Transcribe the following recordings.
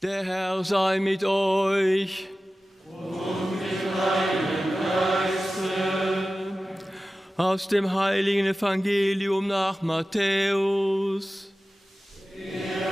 Der Herr sei mit euch. Und mit deinem Geiste. Aus dem heiligen Evangelium nach Matthäus. Dir.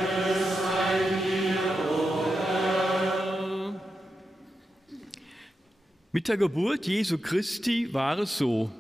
Mit der Geburt Jesu Christi war es so.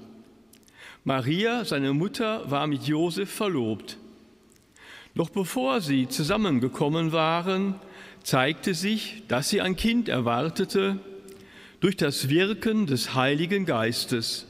Maria, seine Mutter, war mit Josef verlobt. Noch bevor sie zusammengekommen waren, zeigte sich, dass sie ein Kind erwartete durch das Wirken des Heiligen Geistes.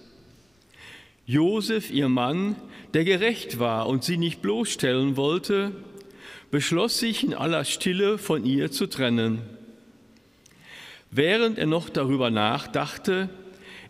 Josef, ihr Mann, der gerecht war und sie nicht bloßstellen wollte, beschloss sich in aller Stille von ihr zu trennen. Während er noch darüber nachdachte,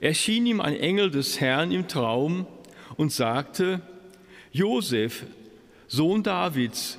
erschien ihm ein Engel des Herrn im Traum und sagte, Josef, Sohn Davids,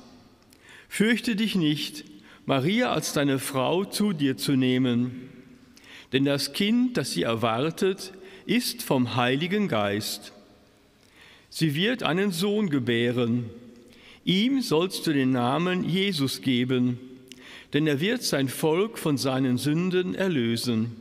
fürchte dich nicht, Maria als deine Frau zu dir zu nehmen, denn das Kind, das sie erwartet, ist vom Heiligen Geist. Sie wird einen Sohn gebären. Ihm sollst du den Namen Jesus geben, denn er wird sein Volk von seinen Sünden erlösen.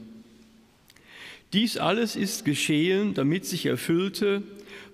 Dies alles ist geschehen, damit sich erfüllte,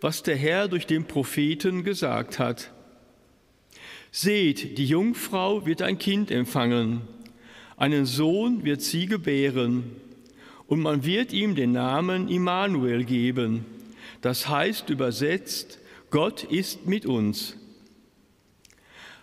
was der Herr durch den Propheten gesagt hat. Seht, die Jungfrau wird ein Kind empfangen, einen Sohn wird sie gebären, und man wird ihm den Namen Immanuel geben. Das heißt übersetzt, Gott ist mit uns.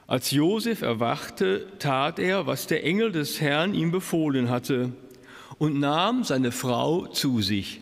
Als Josef erwachte, tat er, was der Engel des Herrn ihm befohlen hatte, und nahm seine Frau zu sich.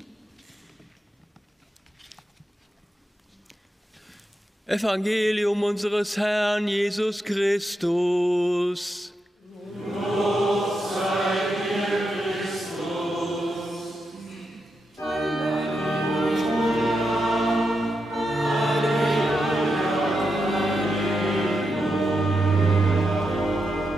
Evangelium unseres Herrn Jesus Christus.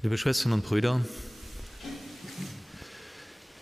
Liebe Schwestern und Brüder,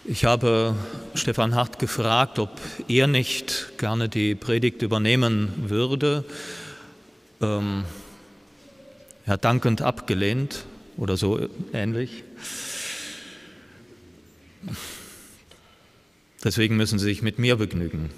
ich habe Stefan Hart gefragt, ob er nicht gerne die Predigt übernehmen würde. Ähm, er hat dankend abgelehnt oder so ähnlich. Deswegen müssen Sie sich mit mir begnügen.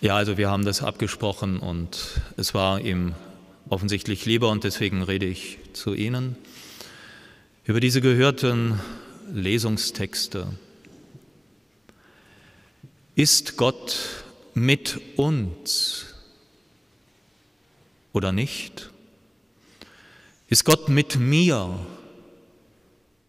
Ja, also wir haben das abgesprochen und es war ihm offensichtlich lieber und deswegen rede ich zu Ihnen über diese gehörten Lesungstexte. Ist Gott mit uns oder nicht? Ist Gott mit mir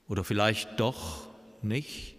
oder vielleicht doch nicht?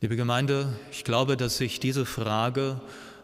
Liebe Gemeinde, ich glaube, dass sich diese Frage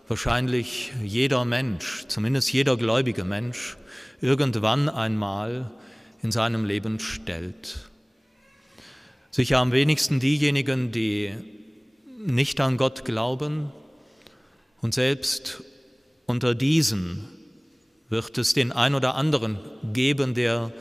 wahrscheinlich jeder Mensch, zumindest jeder gläubige Mensch, irgendwann einmal in seinem Leben stellt. Sicher am wenigsten diejenigen, die nicht an Gott glauben und selbst unter diesen wird es den ein oder anderen geben, der,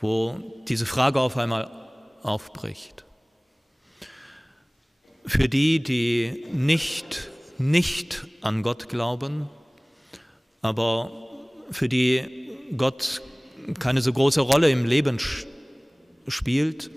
wo diese Frage auf einmal aufbricht. Für die, die nicht nicht an Gott glauben, aber für die Gott keine so große Rolle im Leben spielt,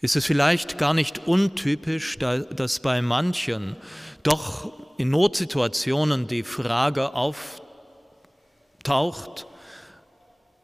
ist es vielleicht gar nicht untypisch, dass bei manchen doch in Notsituationen die Frage auftaucht,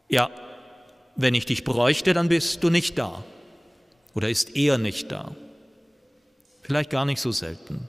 ja, wenn ich dich bräuchte, dann bist du nicht da oder ist er nicht da. Vielleicht gar nicht so selten.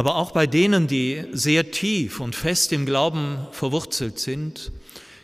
Aber auch bei denen, die sehr tief und fest im Glauben verwurzelt sind,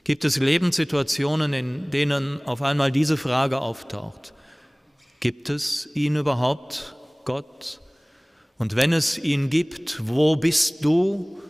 gibt es Lebenssituationen, in denen auf einmal diese Frage auftaucht. Gibt es ihn überhaupt, Gott? Und wenn es ihn gibt, wo bist du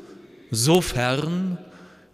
so fern,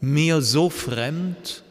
mir so fremd?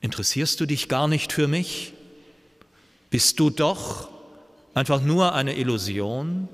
Interessierst du dich gar nicht für mich? Bist du doch einfach nur eine Illusion?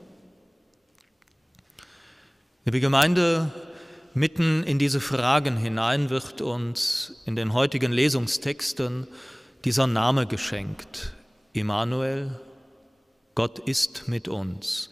Liebe Gemeinde, mitten in diese Fragen hinein wird uns in den heutigen Lesungstexten dieser Name geschenkt. Immanuel, Gott ist mit uns.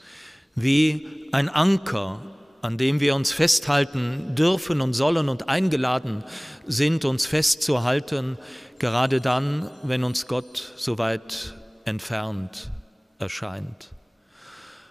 Wie ein Anker, an dem wir uns festhalten dürfen und sollen und eingeladen sind, uns festzuhalten, gerade dann, wenn uns Gott so weit entfernt erscheint.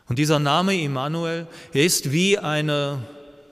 Und dieser Name Immanuel, ist wie eine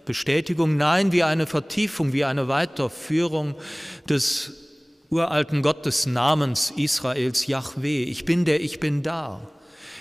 Bestätigung, nein, wie eine Vertiefung, wie eine Weiterführung des uralten Gottesnamens Israels Yahweh. Ich bin der, ich bin da.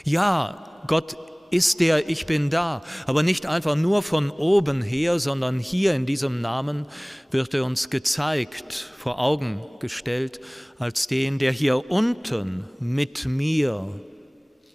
Ja, Gott ist der Ich bin da, aber nicht einfach nur von oben her, sondern hier in diesem Namen wird er uns gezeigt, vor Augen gestellt, als den, der hier unten mit mir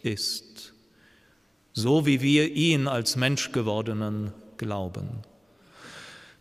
ist, so wie wir ihn als Menschgewordenen glauben.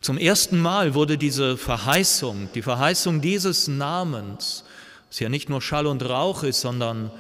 Zum ersten Mal wurde diese Verheißung, die Verheißung dieses Namens, das ja nicht nur Schall und Rauch ist, sondern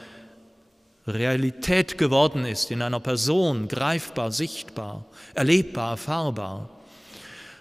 Realität geworden ist in einer Person, greifbar, sichtbar, erlebbar, erfahrbar.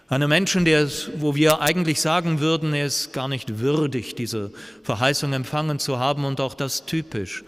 Einem Menschen, der, wo wir eigentlich sagen würden, er ist gar nicht würdig, diese Verheißung empfangen zu haben und auch das typisch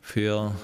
für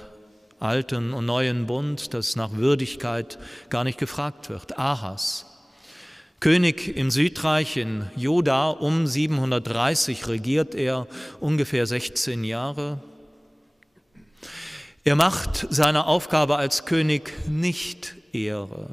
alten und neuen Bund, dass nach Würdigkeit gar nicht gefragt wird. Ahas, König im Südreich in Juda, um 730 regiert er ungefähr 16 Jahre. Er macht seiner Aufgabe als König nicht Ehre.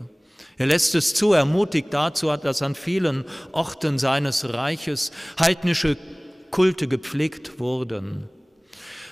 Er lässt es zu, ermutigt dazu, dass an vielen Orten seines Reiches heidnische Kulte gepflegt wurden.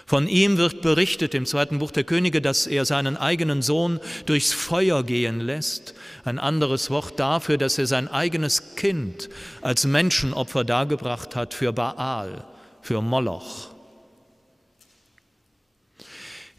Von ihm wird berichtet im zweiten Buch der Könige, dass er seinen eigenen Sohn durchs Feuer gehen lässt. Ein anderes Wort dafür, dass er sein eigenes Kind als Menschenopfer dargebracht hat für Baal, für Moloch.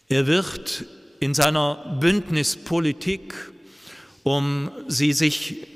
Er wird in seiner Bündnispolitik, um sie sich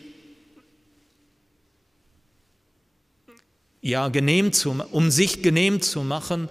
ja, genehm zu, um sich genehm zu machen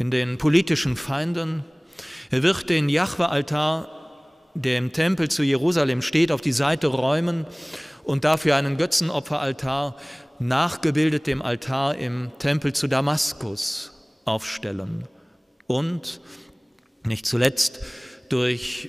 in den politischen Feinden. Er wird den Jahwe-Altar, der im Tempel zu Jerusalem steht, auf die Seite räumen und dafür einen Götzenopferaltar, nachgebildet dem Altar im Tempel zu Damaskus, aufstellen. Und nicht zuletzt durch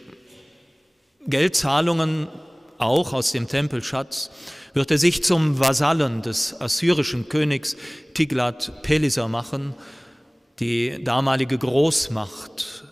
Geldzahlungen, auch aus dem Tempelschatz, wird er sich zum Vasallen des assyrischen Königs Tiglat-Pileser machen, die damalige Großmacht,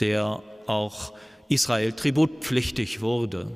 der auch Israel tributpflichtig wurde.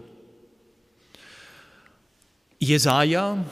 Jesaja,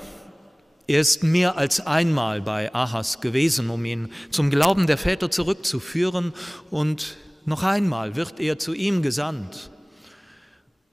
er ist mehr als einmal bei Ahas gewesen, um ihn zum Glauben der Väter zurückzuführen, und noch einmal wird er zu ihm gesandt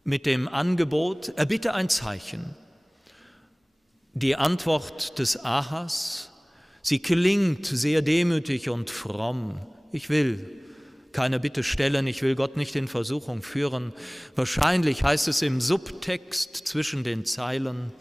mit dem Angebot, er bitte ein Zeichen. Die Antwort des Ahas, sie klingt sehr demütig und fromm. Ich will keine Bitte stellen, ich will Gott nicht in Versuchung führen. Wahrscheinlich heißt es im Subtext zwischen den Zeilen,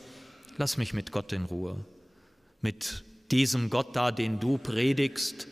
Lass mich mit Gott in Ruhe, mit diesem Gott da, den du predigst.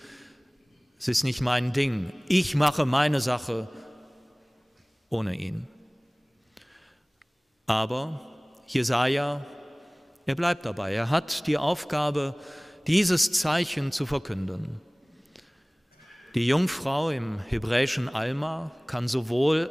Es ist nicht mein Ding. Ich mache meine Sache ohne ihn. Aber Jesaja, er bleibt dabei. Er hat die Aufgabe, dieses Zeichen zu verkünden. Die Jungfrau im hebräischen Alma kann sowohl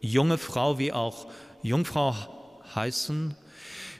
junge Frau wie auch Jungfrau heißen,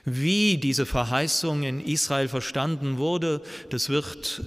wie diese Verheißung in Israel verstanden wurde, das wird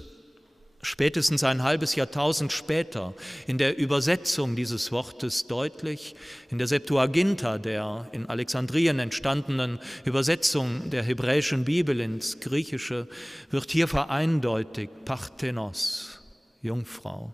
spätestens ein halbes Jahrtausend später in der Übersetzung dieses Wortes deutlich, in der Septuaginta, der in Alexandrien entstandenen Übersetzung der hebräischen Bibel ins Griechische, wird hier vereindeutigt, Parthenos, Jungfrau.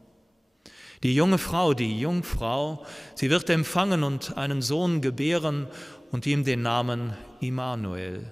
Die junge Frau, die Jungfrau, sie wird empfangen und einen Sohn gebären und ihm den Namen Immanuel,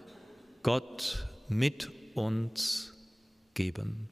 Gott mit uns geben.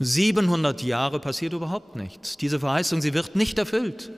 700 Jahre passiert überhaupt nichts. Diese Verheißung, sie wird nicht erfüllt.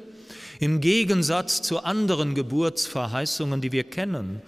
Im Gegensatz zu anderen Geburtsverheißungen, die wir kennen.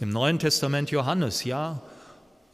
Im Neuen Testament Johannes, ja.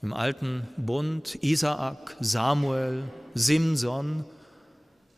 Im Alten Bund Isaak, Samuel, Simson,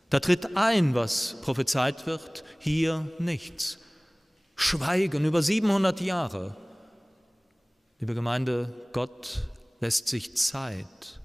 da tritt ein, was prophezeit wird, hier nichts. Schweigen über 700 Jahre. Liebe Gemeinde, Gott lässt sich Zeit,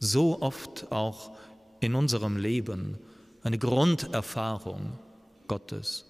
so oft auch in unserem Leben, eine Grunderfahrung Gottes.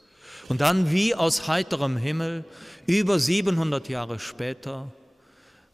Und dann wie aus heiterem Himmel, über 700 Jahre später,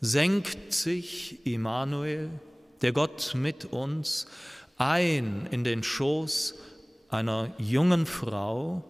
senkt sich Immanuel, der Gott mit uns, ein in den Schoß einer jungen Frau,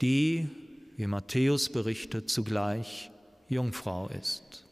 die, wie Matthäus berichtet, zugleich Jungfrau ist.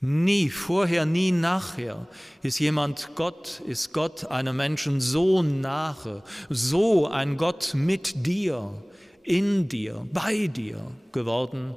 Nie vorher, nie nachher ist jemand Gott, ist Gott einem Menschen so nahe, so ein Gott mit dir, in dir, bei dir geworden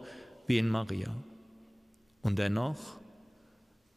wie in Maria. Und dennoch,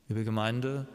liebe Gemeinde,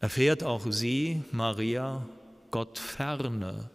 erfährt auch sie, Maria, Gott ferne.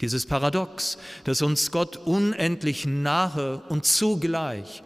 Dieses Paradox, dass uns Gott unendlich nahe und zugleich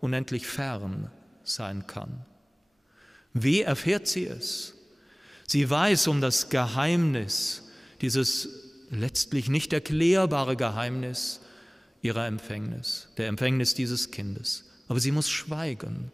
unendlich fern sein kann. Wie erfährt sie es? Sie weiß um das Geheimnis, dieses letztlich nicht erklärbare Geheimnis ihrer Empfängnis, der Empfängnis dieses Kindes. Aber sie muss schweigen.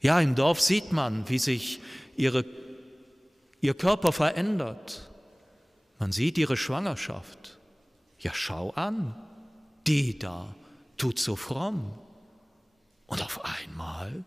Ja, im Dorf sieht man, wie sich ihre, ihr Körper verändert. Man sieht ihre Schwangerschaft. Ja, schau an, die da tut so fromm. Und auf einmal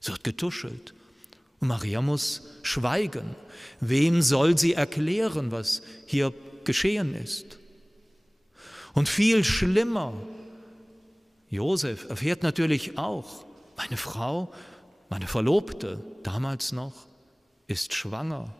es wird getuschelt. Und Maria muss schweigen. Wem soll sie erklären, was hier geschehen ist? Und viel schlimmer, Josef erfährt natürlich auch, meine Frau, meine Verlobte, damals noch, ist schwanger.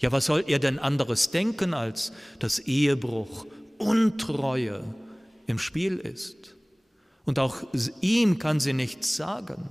Ja, was soll er denn anderes denken, als dass Ehebruch, Untreue im Spiel ist? Und auch ihm kann sie nichts sagen.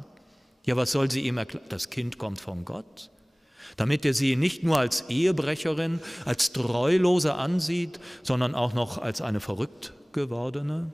Ja, was soll sie ihm erklären? Das Kind kommt von Gott. Damit er sie nicht nur als Ehebrecherin, als Treulose ansieht, sondern auch noch als eine verrückt gewordene,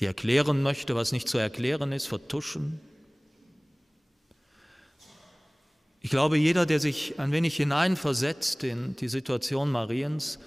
die erklären möchte, was nicht zu erklären ist, vertuschen. Ich glaube, jeder, der sich ein wenig hineinversetzt in die Situation Mariens,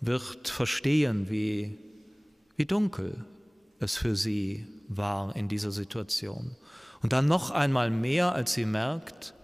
wird verstehen, wie, wie dunkel es für sie war in dieser Situation. Und dann noch einmal mehr, als sie merkt,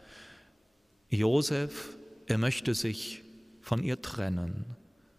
Josef, er möchte sich von ihr trennen,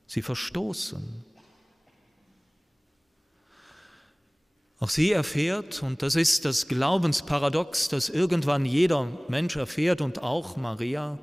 sie verstoßen. Auch sie erfährt, und das ist das Glaubensparadox, das irgendwann jeder Mensch erfährt und auch Maria,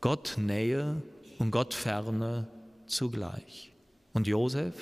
Gott Nähe und Gott Ferne zugleich. Und Josef,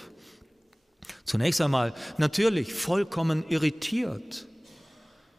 Zunächst einmal natürlich vollkommen irritiert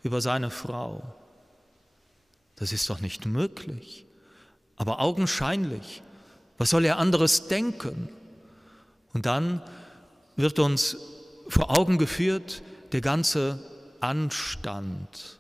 über seine Frau. Das ist doch nicht möglich. Aber augenscheinlich, was soll er anderes denken? Und dann wird uns vor Augen geführt der ganze Anstand,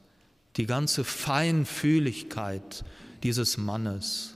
die ganze Feinfühligkeit dieses Mannes.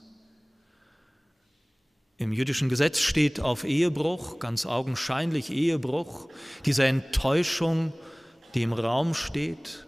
Im jüdischen Gesetz steht auf Ehebruch, ganz augenscheinlich Ehebruch, diese Enttäuschung, die im Raum steht,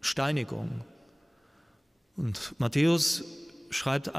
Steinigung. Und Matthäus schreibt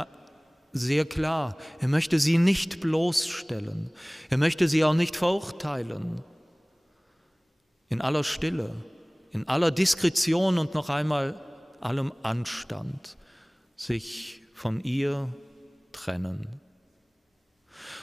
sehr klar, er möchte sie nicht bloßstellen, er möchte sie auch nicht verurteilen. In aller Stille, in aller Diskretion und noch einmal allem Anstand sich von ihr trennen.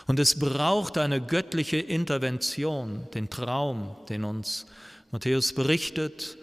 Und es braucht eine göttliche Intervention, den Traum, den uns Matthäus berichtet,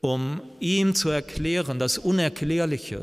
um ihm zu erklären, das Unerklärliche,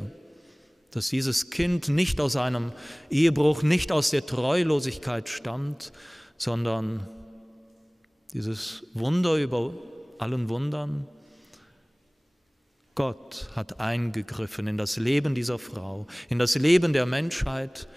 dass dieses Kind nicht aus einem Ehebruch, nicht aus der Treulosigkeit stammt, sondern dieses Wunder über allen Wundern. Gott hat eingegriffen in das Leben dieser Frau, in das Leben der Menschheit,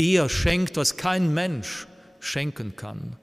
er schenkt, was kein Mensch schenken kann.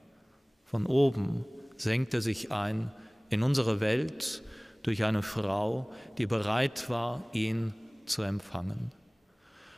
Von oben senkt er sich ein in unsere Welt durch eine Frau, die bereit war, ihn zu empfangen.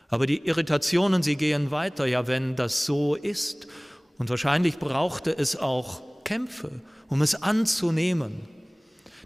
Aber die Irritationen, sie gehen weiter, ja, wenn das so ist. Und wahrscheinlich brauchte es auch Kämpfe, um es anzunehmen.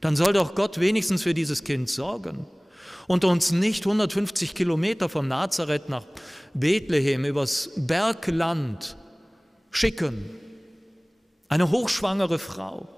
Dann soll doch Gott wenigstens für dieses Kind sorgen und uns nicht 150 Kilometer von Nazareth nach Bethlehem übers Bergland schicken. eine hochschwangere Frau.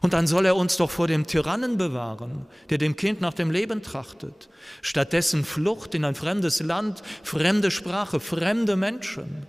Und dann soll er uns doch vor dem Tyrannen bewahren, der dem Kind nach dem Leben trachtet. Stattdessen Flucht in ein fremdes Land, fremde Sprache, fremde Menschen.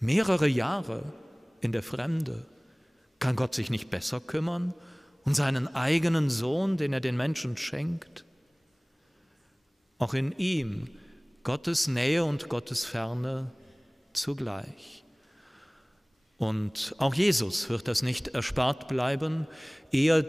Mehrere Jahre in der Fremde. Kann Gott sich nicht besser kümmern und seinen eigenen Sohn, den er den Menschen schenkt? Auch in ihm Gottes Nähe und Gottes Ferne zugleich. Und auch Jesus wird das nicht erspart bleiben. Er,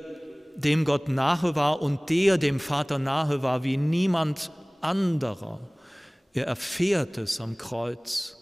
dem Gott nahe war und der dem Vater nahe war wie niemand anderer. Er erfährt es am Kreuz.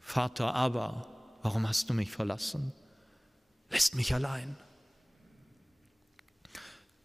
Vater, aber, warum hast du mich verlassen? Lässt mich allein.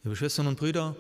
Liebe Schwestern und Brüder,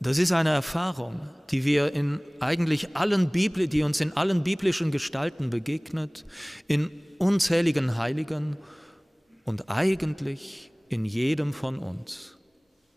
das ist eine Erfahrung, die wir in eigentlich allen Bibli die uns in allen biblischen Gestalten begegnet, in unzähligen Heiligen und eigentlich in jedem von uns.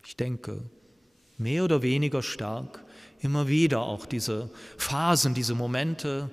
Ich denke, mehr oder weniger stark, immer wieder auch diese Phasen, diese Momente,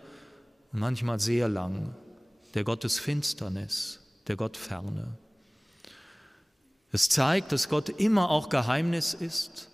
manchmal sehr lang, der Gottes Finsternis, der Gottferne. Es zeigt, dass Gott immer auch Geheimnis ist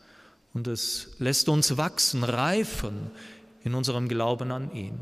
und es lässt uns wachsen, reifen in unserem Glauben an ihn.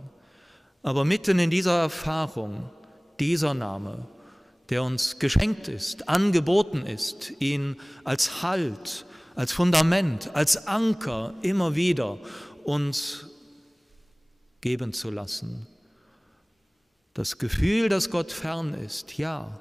Aber mitten in dieser Erfahrung, dieser Name, der uns geschenkt ist, angeboten ist, ihn als Halt, als Fundament, als Anker immer wieder uns geben zu lassen. Das Gefühl, dass Gott fern ist, ja,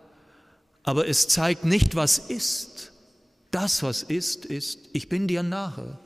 aber es zeigt nicht, was ist, das, was ist, ist, ich bin dir nahe.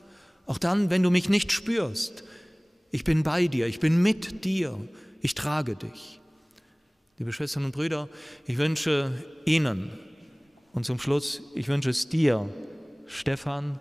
Auch dann, wenn du mich nicht spürst. Ich bin bei dir, ich bin mit dir, ich trage dich. Liebe Schwestern und Brüder, ich wünsche Ihnen und zum Schluss, ich wünsche es dir, Stefan,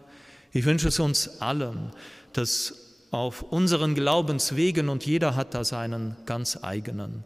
ich wünsche es uns allen, dass auf unseren Glaubenswegen, und jeder hat da seinen ganz eigenen,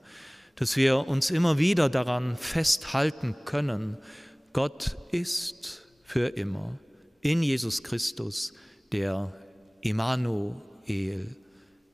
dass wir uns immer wieder daran festhalten können, Gott ist für immer in Jesus Christus, der Immanuel,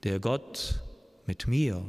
der Gott mit mir,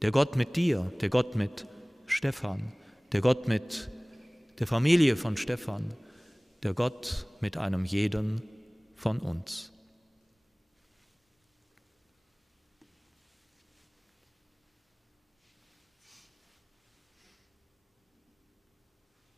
der Gott mit dir, der Gott mit Stefan, der Gott mit der Familie von Stefan, der Gott mit einem jeden von uns.